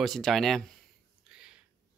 Hello, xin chào anh em.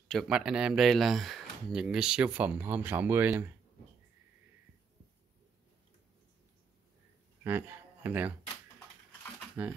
Trước mắt anh em đây là những cái siêu phẩm hôm 60 anh em. Đấy, em thấy không? Đấy.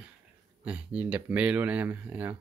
Này, nhìn đẹp mê luôn anh em thấy không?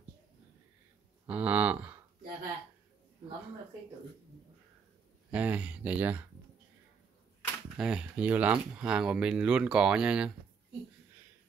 À, đây thấy chưa? Đây nhiều lắm. Hàng của mình luôn có nha anh em.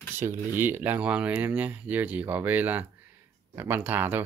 Xử lý đàng hoàng rồi anh em nhé. Giờ chỉ có về là các bàn thả thôi.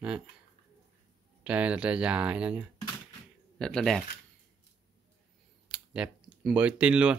Đấy. tre là tre dài nha nhé rất là đẹp. Đẹp mới tinh luôn.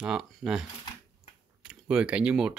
Đó, này. 10 cái như một.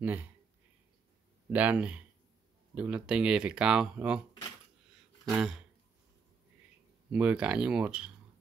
Này. Đan này. Đúng là tay nghề phải cao, đúng không? À. 10 cái như một.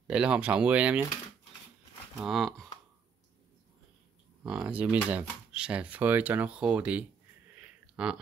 Đấy là hòm 60 em nhé đó đó, giờ mình sẽ sẽ phơi cho nó khô tí. Đó.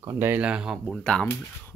còn đây là hòm 48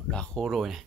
đã khô rồi này.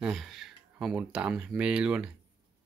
Này hòm 48 này mê luôn này.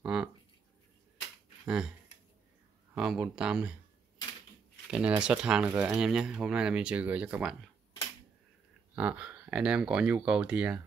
Đó. Này hòm 48 này. Cái này là xuất hàng được rồi anh em nhé. Hôm nay là mình sẽ gửi cho các bạn. Đó. anh em có nhu cầu thì à,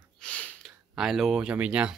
alo cho mình nha.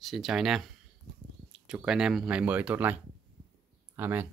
Xin chào anh em chúc các anh em ngày mới tốt lành. Amen.